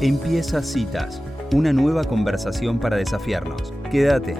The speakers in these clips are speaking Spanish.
Empieza Citas, una nueva conversación para desafiarnos. Quédate.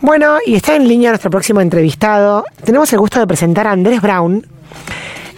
Bueno, y está en línea nuestro próximo entrevistado. Tenemos el gusto de presentar a Andrés Brown.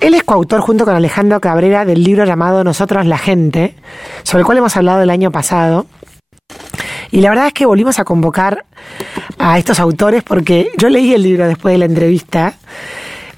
Él es coautor junto con Alejandro Cabrera del libro llamado Nosotros la Gente, sobre el cual hemos hablado el año pasado. Y la verdad es que volvimos a convocar a estos autores porque yo leí el libro después de la entrevista.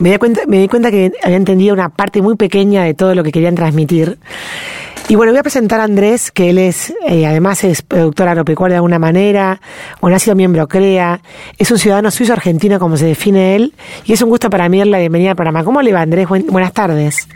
Me di cuenta, me di cuenta que había entendido una parte muy pequeña de todo lo que querían transmitir. Y bueno, voy a presentar a Andrés, que él es, eh, además es productor agropecuario de alguna manera, bueno, ha sido miembro CREA, es un ciudadano suizo argentino como se define él, y es un gusto para mí darle la bienvenida al programa. ¿Cómo le va Andrés? buenas tardes.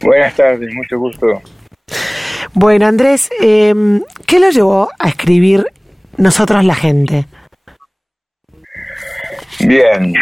Buenas tardes, mucho gusto. Bueno, Andrés, eh, ¿qué lo llevó a escribir Nosotros la gente? Bien,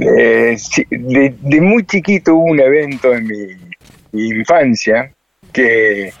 eh, de, muy chiquito hubo un evento en mi infancia que,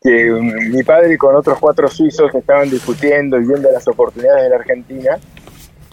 que mi padre con otros cuatro suizos estaban discutiendo y viendo las oportunidades de la Argentina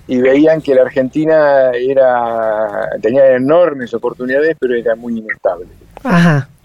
y veían que la Argentina era tenía enormes oportunidades pero era muy inestable.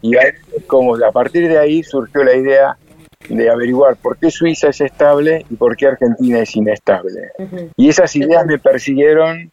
Y como a partir de ahí surgió la idea de averiguar por qué Suiza es estable y por qué Argentina es inestable. Y esas ideas me persiguieron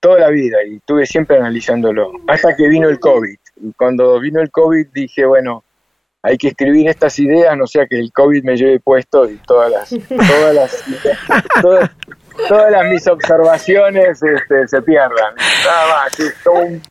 toda la vida y estuve siempre analizándolo, hasta que vino el COVID. Y cuando vino el COVID dije, bueno, hay que escribir estas ideas, no sea que el COVID me lleve puesto y todas las, todas las, todas, las mis observaciones este, se pierdan. Nada más, es como un,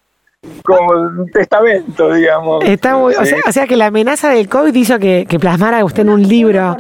como un testamento, digamos. Está muy, o, sea, que la amenaza del COVID hizo que, que plasmara usted en un libro.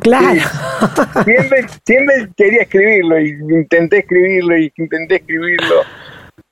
Claro. Siempre, siempre quería escribirlo y intenté escribirlo y intenté escribirlo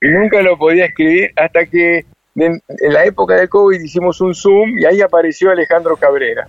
y nunca lo podía escribir hasta que en, la época del COVID hicimos un Zoom y ahí apareció Alejandro Cabrera.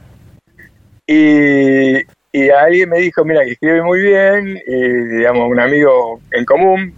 Y, y alguien me dijo, mira, que escribe muy bien, y, digamos, un amigo en común,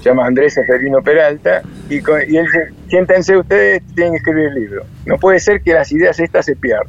se llama Andrés Eferino Peralta, y, él dice, siéntense ustedes, tienen que escribir el libro. No puede ser que las ideas estas se pierdan.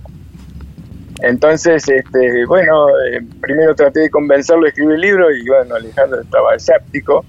Entonces, este, bueno, eh, primero traté de convencerlo de escribir el libro y bueno, Alejandro estaba escéptico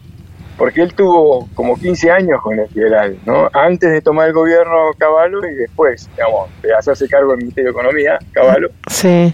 porque él tuvo como 15 años con el federal, ¿no? Antes de tomar el gobierno Caballo y después, digamos, de hacerse cargo del Ministerio de Economía, Caballo. Sí.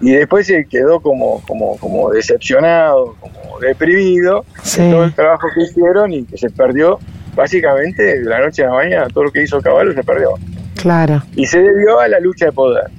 Y después, se quedó como, como, como decepcionado, como deprimido de todo el trabajo que hicieron y que se perdió básicamente de la noche a la mañana, todo lo que hizo Caballo se perdió. Claro. Y se debió a la lucha de poder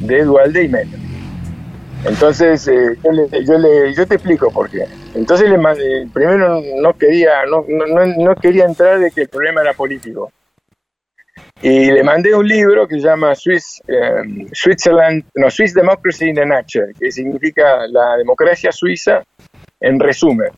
de Dualde y Menem. Entonces, eh, yo, le, yo, te explico por qué. Entonces, le, eh, primero no quería, no, no, no, quería entrar de que el problema era político. Y le mandé un libro que se llama Swiss, eh, Switzerland, no, Swiss Democracy in a Nutshell, que significa la democracia suiza en resumen.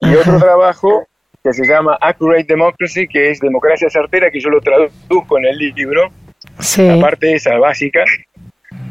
Y otro trabajo que se llama Accurate Democracy, que es democracia certera, que yo lo traduzco en el libro, sí. la parte esa básica,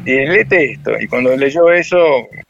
y léete esto. Y cuando leyó eso,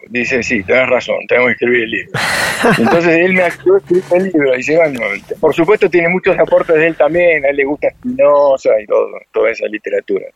dice, sí, tenés razón, tengo que escribir el libro. Entonces él me ayudó a escribir el libro. Y dice, bueno, por supuesto tiene muchos aportes de él también, a él le gusta Spinoza y todo, toda esa literatura.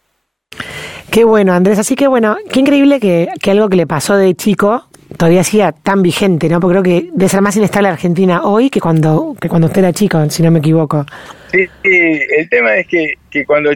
Qué bueno, Andrés. Así que bueno, qué increíble que, que algo que le pasó de chico todavía siga tan vigente, ¿no? Porque creo que debe ser más inestable Argentina hoy que cuando, que cuando usted era chico, si no me equivoco. Sí, sí el tema es que, que cuando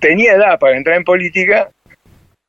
tenía edad para entrar en política,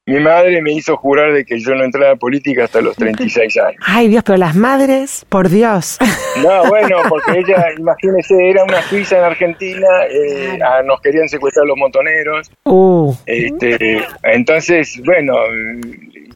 mi madre me hizo jurar de que yo no entrara a política hasta los 36 años. Ay, Dios, pero las madres, por Dios. No, bueno, porque ella, imagínese, era una suiza en Argentina, eh, nos querían secuestrar los montoneros. Uh. Este, entonces, bueno,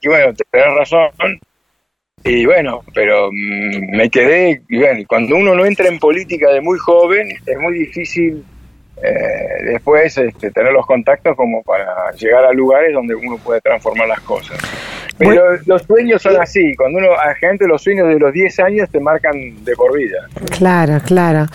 y bueno, tenés razón. Y bueno, pero mm, me quedé, y bueno, cuando uno no entra en política de muy joven, es muy difícil eh, después este, tener los contactos como para llegar a lugares donde uno puede transformar las cosas. Pero los sueños son así, cuando uno, a gente los sueños de los 10 años te marcan de por vida. Claro, claro.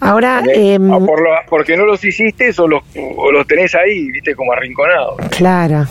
Ahora... Eh, por porque no los hiciste o los, o los tenés ahí, viste, como arrinconados. Claro.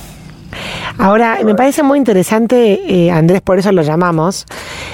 Ahora, me parece muy interesante, eh, Andrés, por eso lo llamamos,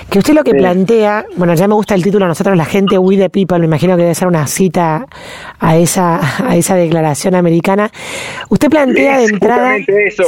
que usted lo que plantea, bueno, ya me gusta el título, nosotros la gente, We the People, me imagino que debe ser una cita a esa, a esa declaración americana. Usted plantea de entrada... eso,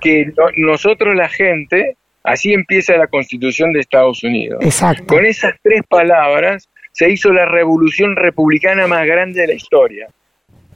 que, nosotros la gente, así empieza la constitución de Estados Unidos. Exacto. Con esas tres palabras se hizo la revolución republicana más grande de la historia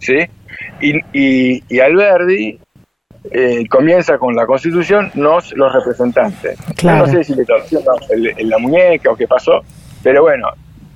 ¿sí? Y, y, y Alberdi eh, comienza con la constitución, nos los representantes. Claro. No sé si le torció el- el- la muñeca o qué pasó, pero bueno,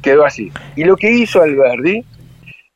quedó así. Y lo que hizo Alberdi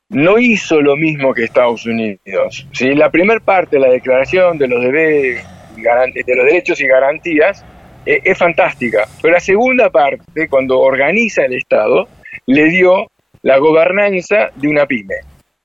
no hizo lo mismo que Estados Unidos. ¿sí? La primera parte de la declaración de los, deberes de los derechos y garantías eh, es fantástica, pero la segunda parte, cuando organiza el Estado, le dio la gobernanza de una pyme,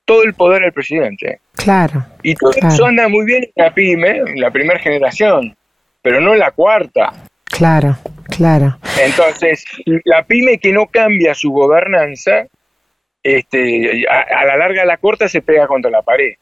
todo el poder al presidente. Claro. Y todo Claro. eso anda muy bien en la pyme, en la primera generación, pero no en la cuarta. Claro, claro. Entonces, la pyme que no cambia su gobernanza, este, a, a la larga, a la corta se pega contra la pared.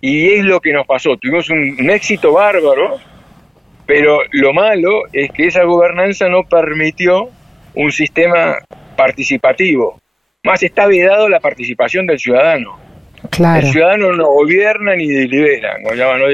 Y es lo que nos pasó. Tuvimos un, un éxito bárbaro, pero lo malo es que esa gobernanza no permitió un sistema participativo. Más está vedado la participación del ciudadano. Claro. El ciudadano no gobierna ni delibera, no llama, no.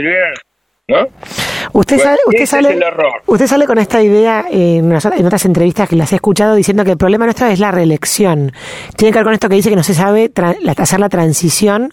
Usted Bueno, sale, usted ese sale, es el error. usted sale con esta idea en, unas- en otras entrevistas que las he escuchado diciendo que el problema nuestro es la reelección. Tiene que ver con esto que dice que no se sabe tra- la- hacer la transición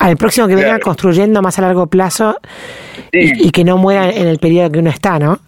al próximo que venga construyendo más a largo plazo Sí. y, y que no muera en el periodo que uno está, ¿no?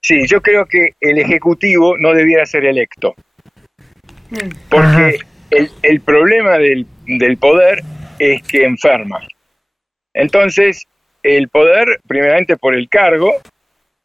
Sí, yo creo que el Ejecutivo no debiera ser electo. Porque el, el problema del, del poder es que enferma. Entonces, el poder, primeramente por el cargo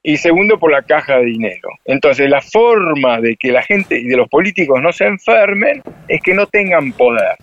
y segundo por la caja de dinero. Entonces, la forma de que la gente y de los políticos no se enfermen es que no tengan poder.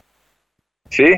¿Sí?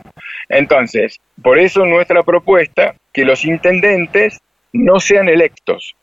Entonces, por eso nuestra propuesta, que los intendentes no sean electos,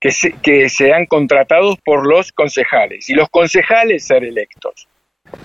que, se- que sean contratados por los concejales y los concejales ser electos.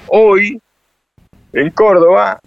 Hoy, en Córdoba,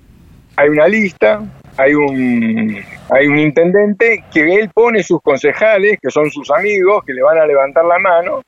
hay una lista, hay un, hay un intendente que él pone sus concejales, que son sus amigos, que le van a levantar la mano,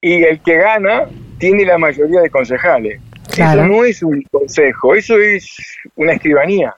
y el que gana tiene la mayoría de concejales. Claro. Eso no es un consejo, eso es una escribanía.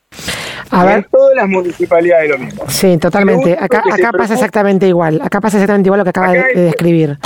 A ver, en todas las municipalidades lo mismo. sí, totalmente. Acá, acá pasa exactamente igual. Acá pasa exactamente igual lo que acaba de, de describir.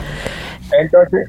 Entonces,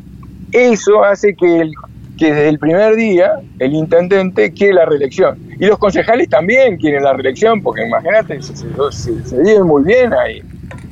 eso hace que, el, que desde el primer día el intendente quiere la reelección. Y los concejales también quieren la reelección, porque imagínate, se, se, se- se vive muy bien ahí.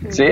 ¿sí?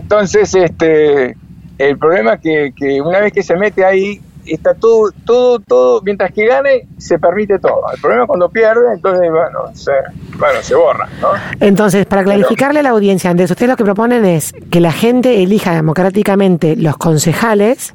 Entonces, este, el problema es que, que una vez que se mete ahí, está todo, todo, todo, mientras que gane, se permite todo. El problema es cuando pierde, entonces, bueno, se, bueno, se borra, ¿no? Entonces, para clarificarle a la audiencia, Andrés, ustedes lo que proponen es que la gente elija democráticamente los concejales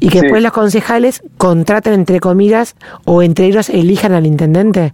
y que Sí. después los concejales contraten, entre comillas, o entre ellos elijan al intendente.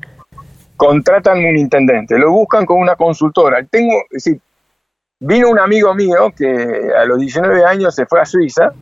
contratan un intendente, lo buscan con una consultora. Tengo, es decir, vino un amigo mío que a los 19 años se fue a Suiza,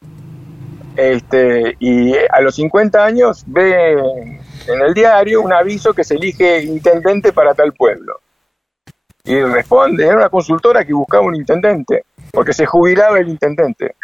este, y a los 50 años ve en el diario un aviso que se elige intendente para tal pueblo. Y responde, era una consultora que buscaba un intendente, porque se jubilaba el intendente.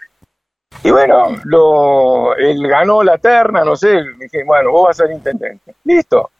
Y bueno, lo, él ganó la terna, no sé, dije, bueno, vos vas a ser intendente. Listo.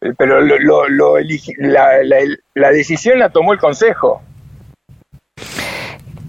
Eh, Pero lo, lo, lo la, la, la decisión la tomó el consejo.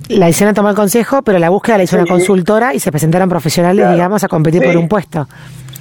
La tomó el consejo, pero la búsqueda la hizo una consultora y se presentaron profesionales, Claro. digamos, a competir Sí. por un puesto.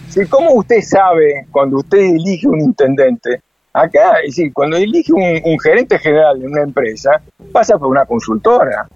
Sí, ¿Cómo usted sabe cuando usted elige un intendente? Acá, es decir, cuando elige un, un gerente general de una empresa, pasa por una consultora.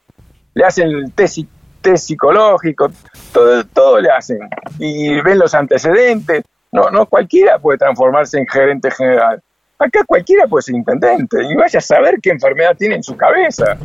Le hacen el test, test psicológico, todo, todo le hacen. Y ven los antecedentes. No, no cualquiera puede transformarse en gerente general. Acá cualquiera puede ser intendente. Y vaya a saber qué enfermedad tiene en su cabeza.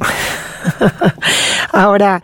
Ahora.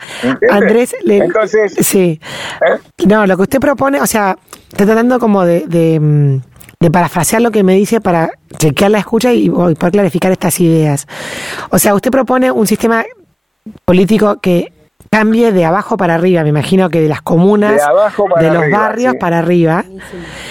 Andrés, le- Entonces, sí. ¿eh? No, lo que usted propone, o sea, estoy tratando como de, de, mm, de parafrasear lo que me dice para chequear la escucha y, y poder clarificar estas ideas. O sea, usted propone un sistema político que cambie de abajo para arriba, me imagino que de las comunas, De abajo para de los arriba, barrios sí. para arriba,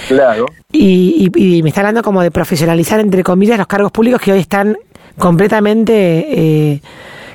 claro. y, y- y me está hablando como de profesionalizar, entre comillas, los cargos públicos que hoy están completamente... eh,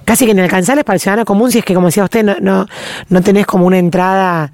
casi que inalcanzables para el ciudadano común si es que, como decía usted, no, no, no tenés como una entrada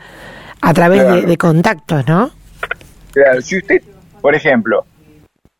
a través de, Claro. de contactos, ¿no? Claro, si usted, por ejemplo,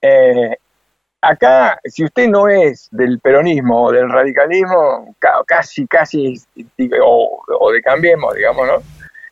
eh, acá, si usted no es del peronismo o del radicalismo, ca- casi, casi, o, o de Cambiemos, digamos, ¿no?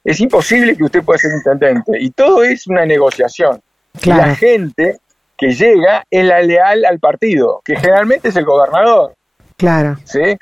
Es imposible que usted pueda ser intendente. Y todo es una negociación. Claro. La gente que llega es la leal al partido, que generalmente es el gobernador. Claro. ¿Sí?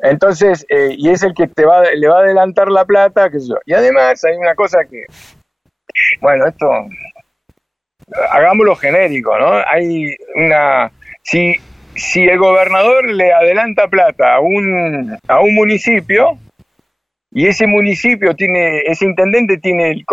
Entonces, eh, y es el que te va, le va a adelantar la plata, qué sé yo. Y además hay una cosa que, bueno, esto, hagámoslo genérico, ¿no? Hay una, si, si el gobernador le adelanta plata a un, a un municipio, y ese municipio tiene, ese intendente tiene el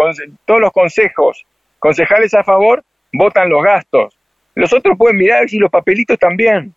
todos los consejos, concejales a favor, votan los gastos. Los otros pueden mirar si los papelitos también.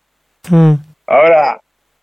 Mm. Ahora,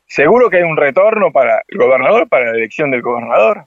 seguro que hay un retorno para el gobernador, para la elección del gobernador.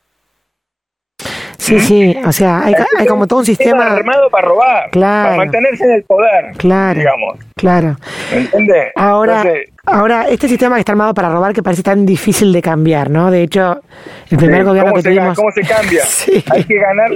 Sí, sí, o sea, hay, hay como todo un sistema. armado para robar, Claro. para mantenerse en el poder, Claro. digamos. Claro. ¿Me entiendes? Ahora, Entonces, ahora, este sistema que está armado para robar que parece tan difícil de cambiar, ¿no? De hecho, el primer sí, gobierno ¿cómo, que se, tuvimos. ¿Cómo se cambia? Sí. Hay que ganar,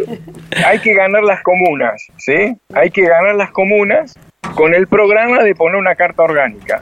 hay que ganar las comunas, ¿sí? Hay que ganar las comunas con el programa de poner una carta orgánica,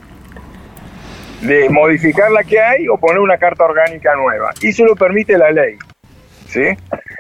de modificar la que hay o poner una carta orgánica nueva. Y eso lo permite la ley, ¿sí?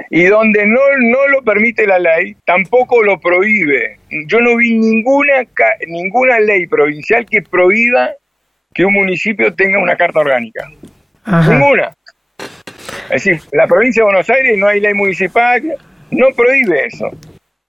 Y donde no, no lo permite la ley, tampoco lo prohíbe. Yo no vi ninguna, ninguna ley provincial que prohíba que un municipio tenga una carta orgánica. Ajá. Ninguna. Es decir, la provincia de Buenos Aires no hay ley municipal, no prohíbe eso.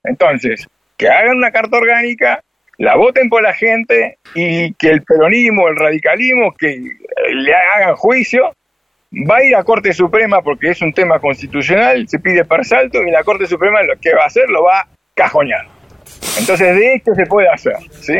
Entonces, que hagan una carta orgánica, la voten por la gente y que el peronismo, el radicalismo, que le hagan juicio, va a ir a Corte Suprema porque es un tema constitucional, se pide per salto y la Corte Suprema lo que va a hacer lo va a cajonear. Entonces, de esto se puede hacer, ¿sí?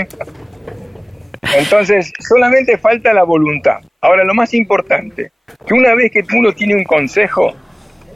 Entonces, solamente falta la voluntad. Ahora, lo más importante, que una vez que uno tiene un consejo,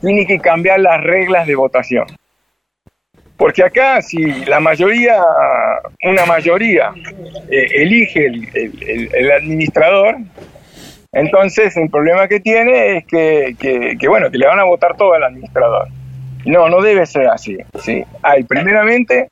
tiene que cambiar las reglas de votación. Porque acá, si la mayoría, una mayoría, eh, elige el, administrador, entonces el problema que tiene es que, que- bueno, que le van a votar todo al administrador. No, no debe ser así. ¿sí? Hay primeramente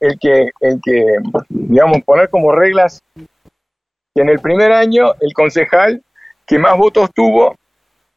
el que, el que, digamos, poner como reglas que en el primer año el concejal que más votos tuvo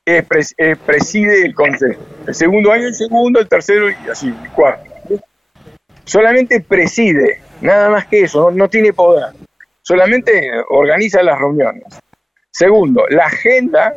eh, preside el consejo. El segundo año el segundo, el tercero y así, el cuarto. Solamente preside, nada más que eso, no, tiene poder. Solamente organiza las reuniones. Segundo, la agenda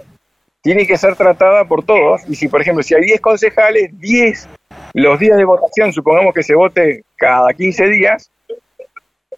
tiene que ser tratada por todos y si, por ejemplo, si hay 10 concejales, 10 los días de votación, supongamos que se vote cada 15 días,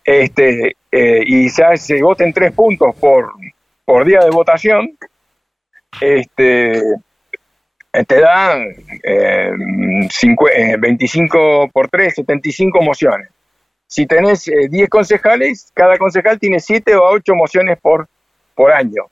este, eh, y se, se voten tres puntos por, por día de votación, este, te dan eh, cincu- eh, 25 por 3, 75 mociones. Si tenés eh, 10 concejales, cada concejal tiene 7 o 8 mociones por, por año.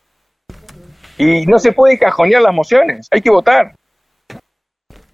Y no se puede cajonear las mociones, hay que votar.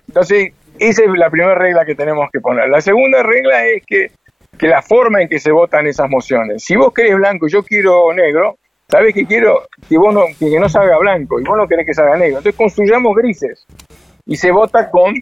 Entonces, esa es la primera regla que tenemos que poner. La segunda regla es que, que la forma en que se votan esas mociones. Si vos querés blanco y yo quiero negro, sabés que quiero que vos no, que no salga blanco y vos no querés que salga negro. Entonces construyamos grises y se vota con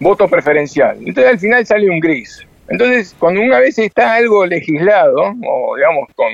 voto preferencial. Entonces al final sale un gris. Entonces, cuando una vez está algo legislado, o digamos, con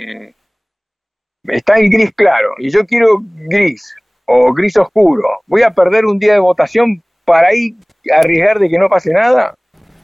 está en gris claro, y yo quiero gris o gris oscuro, voy a perder un día de votación para ahí arriesgar de que no pase nada,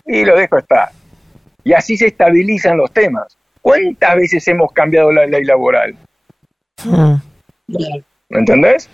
y lo dejo estar. Y así se estabilizan los temas. ¿Cuántas veces hemos cambiado la ley laboral? ¿Me entendés?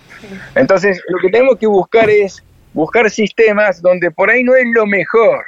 Entonces, lo que tenemos que buscar es buscar sistemas donde por ahí no es lo mejor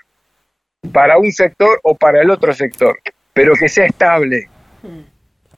para un sector o para el otro sector, pero que sea estable.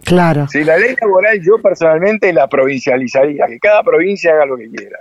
Claro. Si la ley laboral yo personalmente la provincializaría, que cada provincia haga lo que quiera.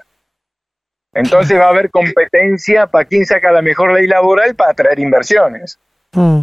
Entonces va a haber competencia para quién saca la mejor ley laboral para atraer inversiones. Mm.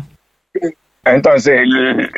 Entonces, el-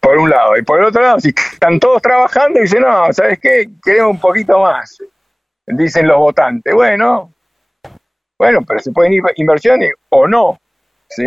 por un lado. Y por el otro lado, si están todos trabajando, dicen, no, ¿sabes qué? Queremos un poquito más. Dicen los votantes. Bueno, bueno, pero se pueden ir inversiones o no. ¿Sí?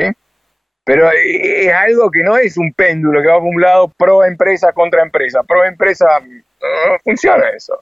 Pero es algo que no es un péndulo que va por un lado pro empresa contra empresa. Pro empresa, no funciona eso.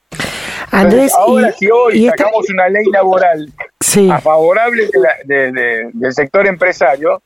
Andrés, Entonces, ahora y, si hoy y esta- sacamos una ley laboral sí, a favorable de la- de- de- del sector empresario,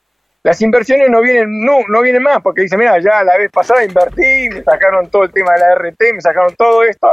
las inversiones no vienen no, no vienen más, porque dicen, mira, ya la vez pasada invertí, me sacaron todo el tema de la RT, me sacaron todo esto,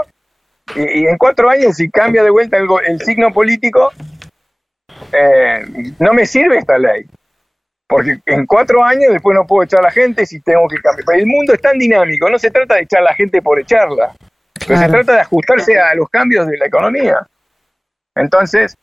y, y en cuatro años, si cambia de vuelta el, el signo político, eh, no me sirve esta ley. Porque en cuatro años después no puedo echar a la gente si tengo que cambiar. Pero el mundo es tan dinámico, no se trata de echar a la gente por echarla, pero se trata de ajustarse a los cambios de la economía. Entonces,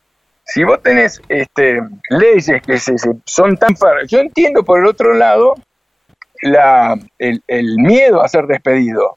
si vos tenés este, leyes que se, son tan... Yo entiendo por el otro lado la, el, miedo a ser despedido,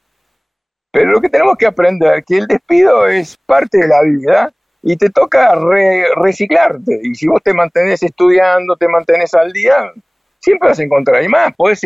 pero lo que tenemos que aprender que el despido es parte de la vida y te toca reciclarte. Y si vos te mantenés estudiando, te mantenés al día, siempre vas a encontrar. Y más, podés,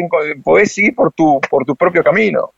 podés ir por tu, por tu propio camino.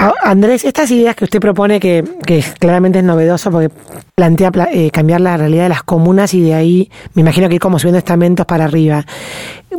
Ah, Andrés, estas ideas que usted propone, que, que claramente es novedoso porque plantea eh, cambiar la realidad de las comunas y de ahí me imagino que ir como subiendo estamentos para arriba.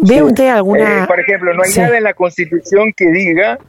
¿Ve usted alguna...? Eh, por ejemplo, no hay nada en la Constitución que diga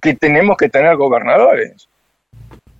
que tenemos que tener gobernadores.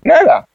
Nada.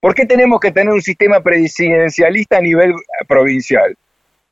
¿Por qué tenemos que tener un sistema presidencialista a nivel provincial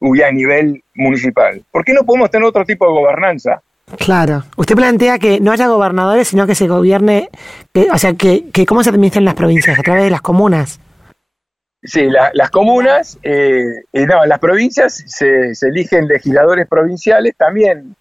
y a nivel municipal? ¿Por qué no podemos tener otro tipo de gobernanza? Claro. Usted plantea que no haya gobernadores, sino que se gobierne, o sea, que, que cómo se administran las provincias, a través de las comunas. Sí, las comunas, eh, no, las provincias se, se, eligen legisladores provinciales, también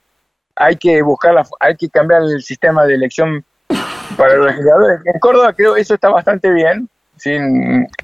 hay que buscar, la, hay que cambiar el sistema de elección para los legisladores. En Córdoba creo eso está bastante bien,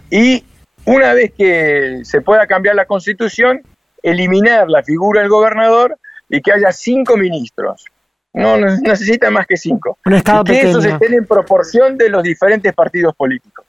y una vez que se pueda cambiar la constitución, eliminar la figura del gobernador y que haya cinco ministros. No, necesita más que cinco. Un estado y que esos estén en proporción de los diferentes partidos políticos.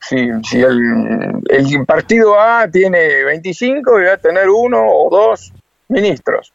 Si, el, el, partido A tiene 25, va a tener uno o dos ministros.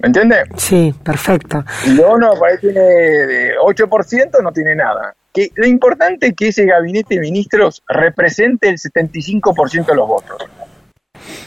¿Me entiendes? Sí, perfecto. Y uno, por ahí tiene 8%, no tiene nada lo importante es que ese gabinete de ministros represente el 75% de los votos.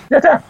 Ya está.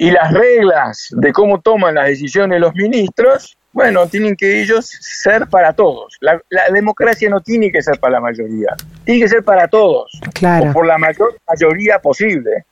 Y las reglas de cómo toman las decisiones los ministros, bueno, tienen que ellos ser para todos. La, democracia no tiene que ser para la mayoría, tiene que ser para todos. Claro. por la mayor mayoría posible.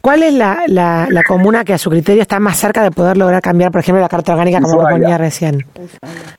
¿Cuál es la, la, comuna que a su criterio está más cerca de poder lograr cambiar, por ejemplo, la carta orgánica como lo ponía recién?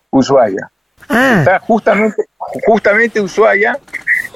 Ushuaia. Ah. Está justamente, justamente Ushuaia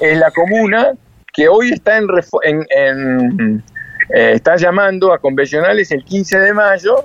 es la comuna que hoy está en, en, eh, está llamando a convencionales el 15 de mayo.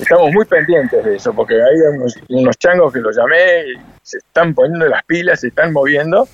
Estamos muy pendientes de eso, porque hay unos, changos que los llamé, se están poniendo las pilas, se están moviendo.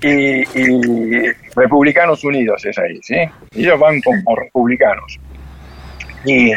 Y, y, Republicanos Unidos es ahí, ¿sí? Ellos van como republicanos. Y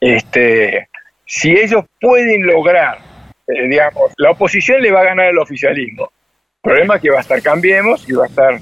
este, si ellos pueden lograr eh, digamos, la oposición le va a ganar al oficialismo. El problema es que va a estar Cambiemos y va a estar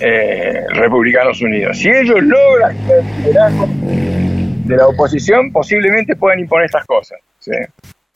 eh, Republicanos Unidos. Si ellos logran el de la oposición, posiblemente puedan imponer estas cosas.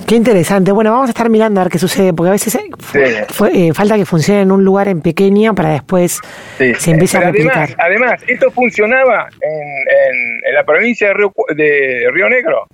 Qué interesante. Bueno, vamos a estar mirando a ver qué sucede, porque a veces eh, falta que funcione en un lugar en pequeño para después se empiece a replicar. Además, esto funcionaba en, en, la provincia de Río, de Río Negro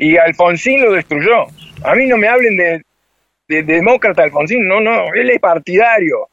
y Alfonsín lo destruyó. A mí no me hablen de, demócrata Alfonsín, no, no, él es partidario,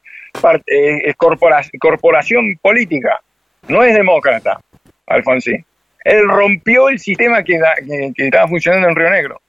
eh, es corporación, política, no es demócrata Alfonsín. Él rompió el sistema que, que estaba funcionando en Río Negro.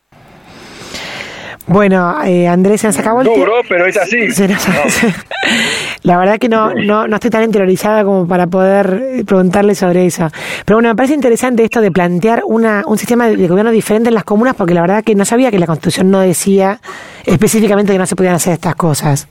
Bueno, eh, Andrés, se nos acabó el Duro, pero es así. La verdad que no, no, no estoy tan interiorizada como para poder eh, preguntarle sobre eso. Pero bueno, me parece interesante esto de plantear una, un sistema de, gobierno diferente en las comunas, porque la verdad que no sabía que la Constitución no decía específicamente que no se podían hacer estas cosas.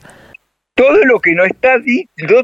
Todo lo que no está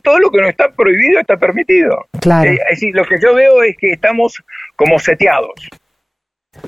todo lo que no está prohibido está permitido. Claro. Eh, es decir, lo que yo veo es que estamos como seteados.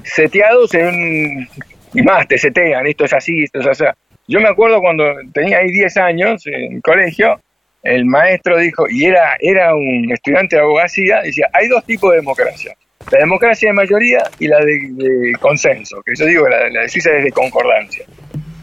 Seteados en y más, te setean, esto es así, esto es así. Yo me acuerdo cuando tenía ahí 10 años en colegio, el maestro dijo, y era, era un estudiante de abogacía, decía, hay dos tipos de democracia. La democracia de mayoría y la de, consenso, que yo digo, la, la de Suiza es de concordancia.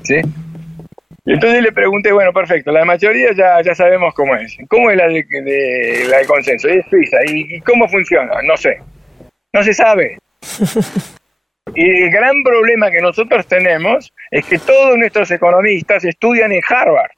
¿Sí? Y entonces le pregunté, bueno, perfecto, la mayoría ya, ya sabemos cómo es. ¿Cómo es la de, la de consenso? Es Suiza. ¿Y cómo funciona? No sé. No se sabe. Y el gran problema que nosotros tenemos es que todos nuestros economistas estudian en Harvard.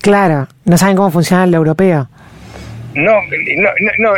Claro, no saben cómo funciona el europeo. No, no, no,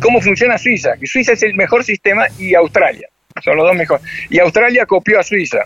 cómo funciona Suiza, Suiza es el mejor sistema y Australia, son los dos mejores. Y Australia copió a Suiza.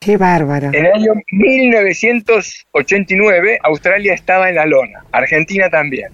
Qué bárbaro. En el año 1989 Australia estaba en la lona, Argentina también.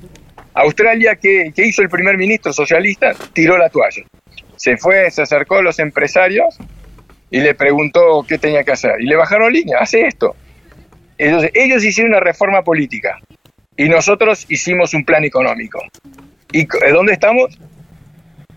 Australia, ¿qué, ¿qué hizo el primer ministro socialista? Tiró la toalla. Se fue, se acercó a los empresarios y le preguntó qué tenía que hacer. Y le bajaron línea, hace esto. Entonces, ellos hicieron una reforma política y nosotros hicimos un plan económico. ¿Y dónde estamos?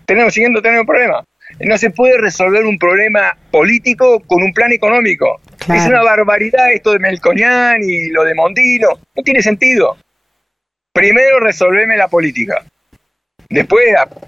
Tenemos, siguiendo teniendo problema. No se puede resolver un problema político con un plan económico. Es una barbaridad esto de Melconian y lo de Mondino. No tiene sentido. Primero resolveme la política. Después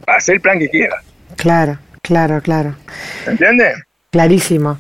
hacer el plan que quiera. Claro, claro, claro. ¿Entiendes? Clarísimo.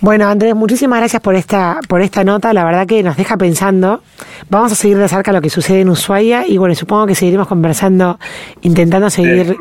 Bueno, Andrés, muchísimas gracias por esta, por esta nota. La verdad que nos deja pensando. Vamos a seguir de cerca lo que sucede en Ushuaia y bueno, supongo que seguiremos conversando, intentando seguir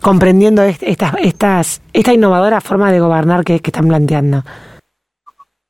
comprendiendo estas, estas, esta innovadora forma de gobernar que, están planteando.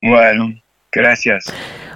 Bueno, gracias.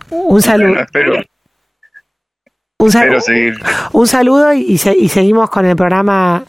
Un saludo. espero, un, seguir. un saludo y, y seguimos con el programa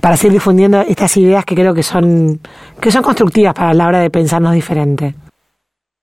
para seguir difundiendo estas ideas que creo que son, que son constructivas para la hora de pensarnos diferente.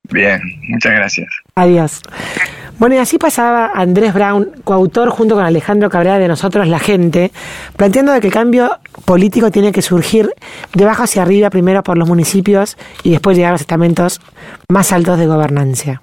Bien, muchas gracias. Adiós. Bueno, y así pasaba Andrés Brown, coautor junto con Alejandro Cabrera de Nosotros la Gente, planteando de que el cambio político tiene que surgir de abajo hacia arriba, primero por los municipios y después llegar a los estamentos más altos de gobernancia.